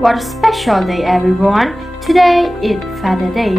What a special day, everyone! Today is Father Day.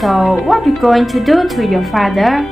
So, what are you going to do to your father?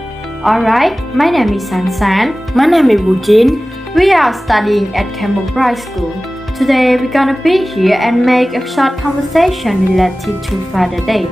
Alright, my name is Sansan. My name is Wujin. We are studying at Cambo Bright School. Today, we're gonna be here and make a short conversation related to Father Day.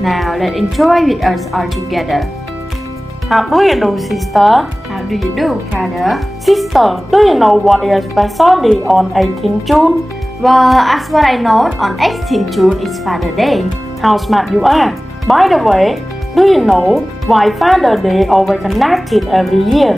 Now, let's enjoy with us all together. How do you do, sister? How do you do, brother? Sister, do you know what is special day on 18 June? Well, as what I know, on 18 June is Father Day. How smart you are. By the way, do you know why Father Day always connected every year?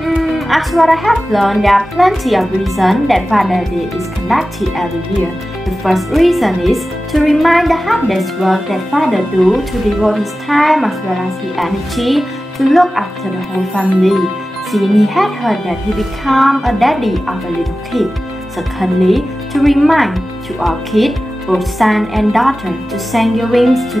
Mm, as what I have learned, there are plenty of reasons that Father Day is conducted every year. The first reason is to remind the hardest work that father do to devote his time as well as his energy to look after the whole family. Seeing he had heard that he became a daddy of a little kid. Secondly, to remind to our kids, both son and daughter, to send your wings to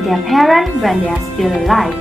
their parents when they are still alive.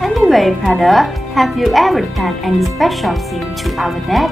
Anyway, brother, have you ever done any special thing to our dad?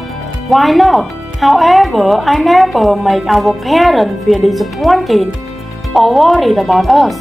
Why not? However, I never make our parents feel disappointed or worried about us.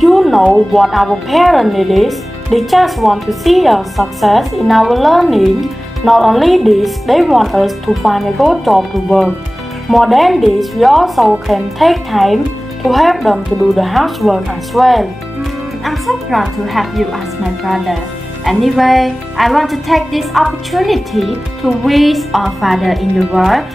You know what our parents need is? They just want to see us success in our learning. Not only this, they want us to find a good job to work. More than this, we also can take time to help them to do the housework as well. Mm, I'm so proud to have you as my brother. Anyway, I want to take this opportunity to wish all father in the world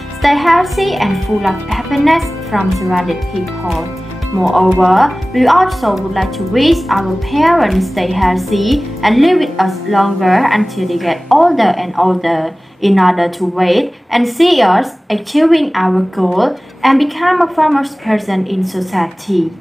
stay healthy and full of happiness from surrounded people. Moreover, we also would like to wish our parents stay healthy and live with us longer until they get older and older in order to wait and see us achieving our goal and become a famous person in society.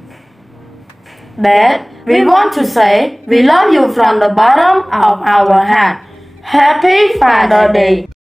But we want to say we love you from the bottom of our heart. Happy Father Day!